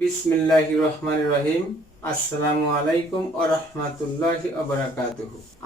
বিসমিল্লাহ রহমান রহিম। আসসালামু আলাইকুম ও রহমাতুল্লাহ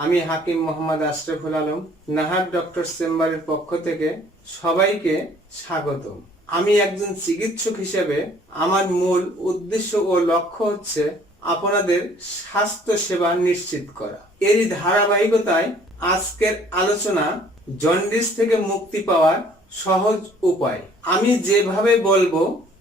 আমি হাকিম মোহাম্মদ আশরাফুল আলম, নাহার ডক্টর চেম্বারের পক্ষ থেকে সবাইকে স্বাগতম। আমি একজন চিকিৎসক হিসেবে আমার মূল উদ্দেশ্য ও লক্ষ্য হচ্ছে আপনাদের স্বাস্থ্য সেবা নিশ্চিত করা। এরই ধারাবাহিকতায় আজকের আলোচনা জন্ডিস থেকে মুক্তি পাওয়ার সহজ উপায়। আমি যেভাবে বলব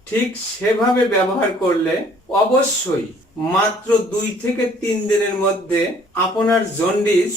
ঠিক সেভাবে ব্যবহার করলে অবশ্যই মাত্র দুই থেকে তিন দিনের মধ্যে আপনার জন্ডিস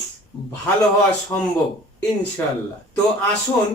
ভালো হওয়া সম্ভব ইনশাল্লাহ তো আসুন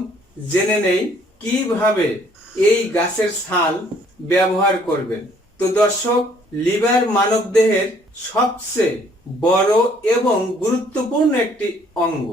জেনে নেই কীভাবে এই গাছের ছাল ব্যবহার করবেন। তো দর্শক, লিভার মানবদেহের সবচেয়ে বড় এবং গুরুত্বপূর্ণ একটি অঙ্গ।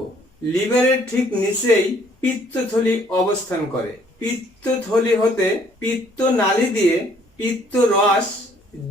লিভারের ঠিক নিচেই পিত্তথলি অবস্থান করে। পিত্তথলি হতে পিত্ত নালী দিয়ে পিত্ত রস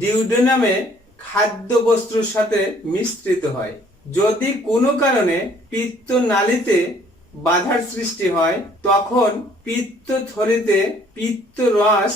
ডিউডেনামে খাদ্য বস্তুর সাথে মিশ্রিত হয়। যদি কোনো কারণে পিত্ত নালীতে বাধার সৃষ্টি হয়, তখন পিত্ত থলিতে পিত্ত রস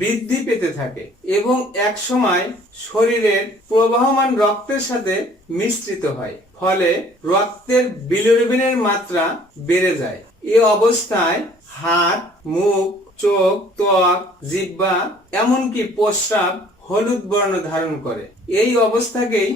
বৃদ্ধি পেতে থাকে এবং এক সময় শরীরের প্রবাহমান রক্তের সাথে মিশ্রিত হয়, ফলে রক্তের বিলিরুবিনের মাত্রা বেড়ে যায়। এ অবস্থায় হাত, মুখ, চোখ, ত্বক জিব্বা এমনকি প্রস্রাব হলুদ বর্ণ ধারণ করে। এই অবস্থাকেই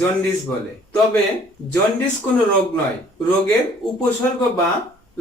জন্ডিস বলে। তবে জন্ডিস কোনো রোগ নয়, রোগের উপসর্গ বা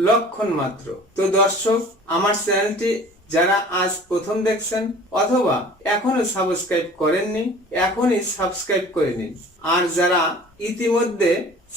লক্ষণ মাত্র। তো দর্শক, আমার চ্যানেলটি যারা আজ প্রথম দেখছেন অথবা এখনও সাবস্ক্রাইব করেননি, এখনই সাবস্ক্রাইব করে নিন। আর যারা ইতিমধ্যে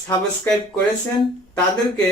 সাবস্ক্রাইব করেছেন তাদেরকে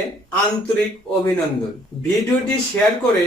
আন্তরিক অভিনন্দন। ভিডিওটি শেয়ার করে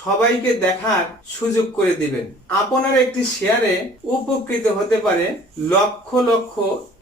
সবাইকে দেখার সুযোগ করে দিবেন। আপনার একটি শেয়ারে উপকৃত হতে পারে লক্ষ লক্ষ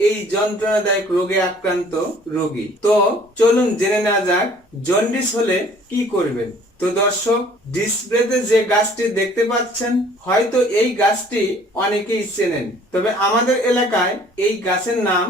এই যন্ত্রণাদায়ক রোগে আক্রান্ত রোগী। তো চলুন জেনে নেওয়া যাক, জন্ডিস হলে কি করবেন? তো দর্শক ডিসপ্লেতে যে গাছটি দেখতে পাচ্ছেন, হয়তো এই গাছটি অনেকেই চেনেন। তবে আমাদের এলাকায় এই গাছের নাম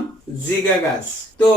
জিগা গাছ। তো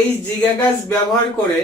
এই জিগা গাছ ব্যবহার করে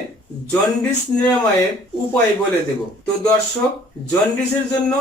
জন্ডিস নিরাময়ের উপায় বলে দেব। তো দর্শক, জন্ডিসের জন্য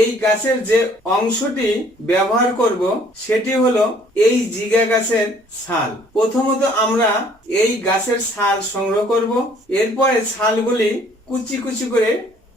এই গাছের যে অংশটি ব্যবহার করব, সেটি হলো এই জিগা গাছের ছাল। প্রথমত আমরা এই গাছের ছাল সংগ্রহ করব। এরপরে ছালগুলি কুচি কুচি করে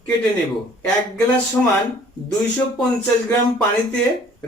কেটে নেব। এক গ্লাস সমান দুইশো পঞ্চাশ গ্রাম পানিতে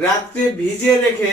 রাত্রে ভিজিয়ে রেখে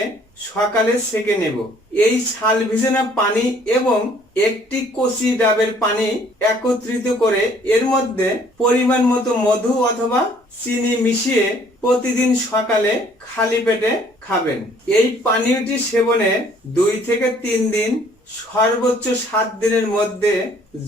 সকালে সেকে নেব। এই ছাল ভিজানো পানি এবং একটি কচি ডাবের পানি একত্রিত করে এর মধ্যে পরিমাণ মতো মধু অথবা চিনি মিশিয়ে প্রতিদিন সকালে খালি পেটে খাবেন। এই পানীয়টি সেবনে দুই থেকে তিন দিন সর্বোচ্চ সাত দিনের মধ্যে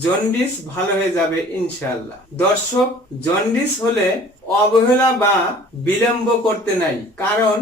জন্ডিস ভালো হয়ে যাবে ইনশাল্লাহ দর্শক, জন্ডিস হলে অবহেলা বা বিলম্ব করতে নাই, কারণ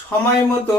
সময় মতো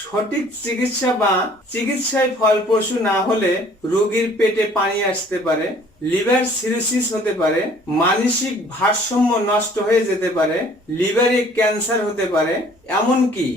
সঠিক চিকিৎসা বা চিকিৎসায় ফলপ্রসূ না হলে রোগীর পেটে পানি আসতে পারে, লিভার সিরোসিস হতে পারে, মানসিক ভারসাম্য নষ্ট হয়ে যেতে পারে, লিভারে ক্যান্সার হতে পারে, এমনকি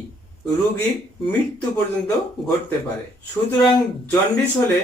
রোগীর মৃত্যু পর্যন্ত ঘটতে পারে। সুতরাং জন্ডিস হলে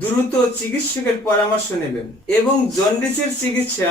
দ্রুত চিকিৎসকের পরামর্শ নেবেন এবং জন্ডিসের চিকিৎসা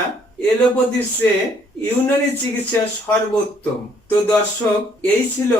এলোপ্যাথির চেয়ে ইউনানি চিকিৎসা সর্বোত্তম। তো দর্শক, এই ছিল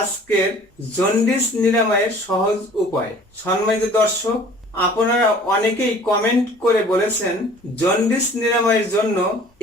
আজকের জন্ডিস নিরাময়ের সহজ উপায়। সম্মানিত দর্শক, আপনারা অনেকেই কমেন্ট করে বলেছেন, জন্ডিস নিরাময়ের জন্য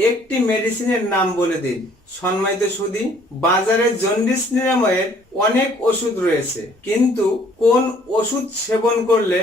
একটি মেডিসিনের নাম বলে দিন। সম্মানিত সুদি। বাজারে জন্ডিস নিরাময়ের অনেক ওষুধ রয়েছে। কিন্তু কোন ওষুধ সেবন করলে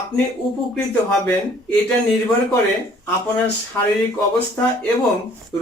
আপনি উপকৃত হবেন এটা নির্ভর করে আপনার শারীরিক অবস্থা এবং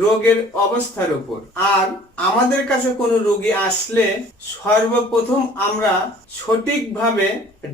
রোগের অবস্থার উপর। আর আমাদের কাছে কোনো রোগী আসলে সর্বপ্রথম আমরা সঠিকভাবে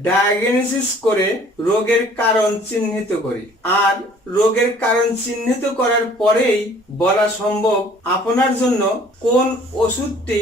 ডায়াগনোসিস করে রোগের কারণ চিহ্নিত করি। আর রোগের কারণ চিহ্নিত করার পরেই বলা সম্ভব আপনার জন্য কোন ওষুধটি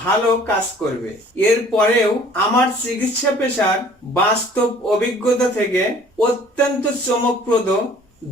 ভালো কাজ করবে। এরপরেও আমার চিকিৎসা পেশার বাস্তব অভিজ্ঞতা থেকে অত্যন্ত চমকপ্রদ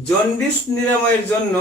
জন্ডিস নিরাময়ের জন্য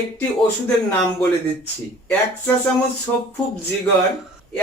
একটি ওষুধের নাম বলে দিচ্ছি। এক চা চামচ সফুপ জিগর,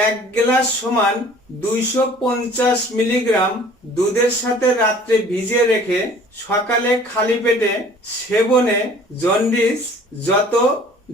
এক গ্লাস সমান দুইশো পঞ্চাশ মিলিগ্রাম দুধের সাথে রাত্রে ভিজিয়ে রেখে সকালে খালি পেটে সেবনে জন্ডিস যত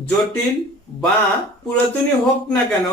জটিল বা পুরাতনই হোক না কেন,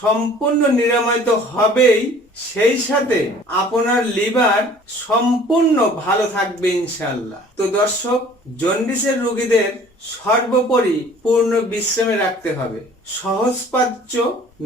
সম্পূর্ণ নিরাময় তো হবেই। সেই সাথে আপনার লিভার সম্পূর্ণ ভালো থাকবে ইনশাল্লাহ তো দর্শক, জন্ডিসের রুগীদের সর্বোপরি পূর্ণ বিশ্রামে রাখতে হবে। সহজপাচ্য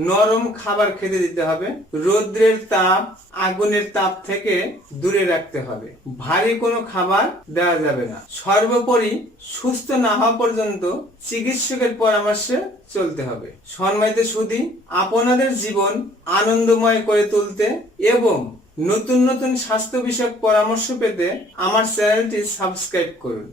নরম খাবার খেতে দিতে হবে। রৌদ্রের তাপ, আগুনের তাপ থেকে দূরে রাখতে হবে। ভারী কোনো খাবার দেওয়া যাবে না। সর্বোপরি সুস্থ না হওয়া পর্যন্ত চিকিৎসকের পরামর্শে চলতে হবে। সম্মানিত সুধী আপনাদের জীবন আনন্দময় করে তুলতে এবং নতুন নতুন স্বাস্থ্য বিষয়ক পরামর্শ পেতে আমার চ্যানেলটি সাবস্ক্রাইব করুন।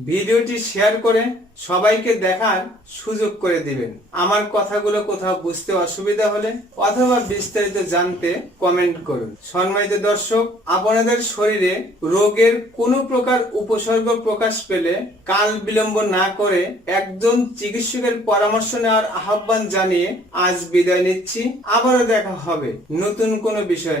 ভিডিওটি শেয়ার করে সবাইকে দেখার সুযোগ করে দিবেন। আমার কথাগুলো কোথাও বুঝতে অসুবিধা হলে অথবা বিস্তারিত জানতে কমেন্ট করুন। সম্মানিত দর্শক, আপনাদের শরীরে রোগের কোনো প্রকার উপসর্গ প্রকাশ পেলে কাল বিলম্ব না করে একজন চিকিৎসকের পরামর্শ নেওয়ার আহ্বান জানিয়ে আজ বিদায় নিচ্ছি। আবারও দেখা হবে নতুন কোনো বিষয়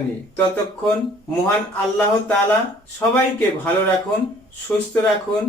নিয়ে। ততক্ষণ মহান আল্লাহ তালা সবাইকে ভালো রাখুন সুস্থ রাখুন।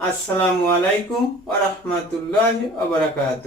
আসসালামু আলাইকুম ওয়া আবরাকাত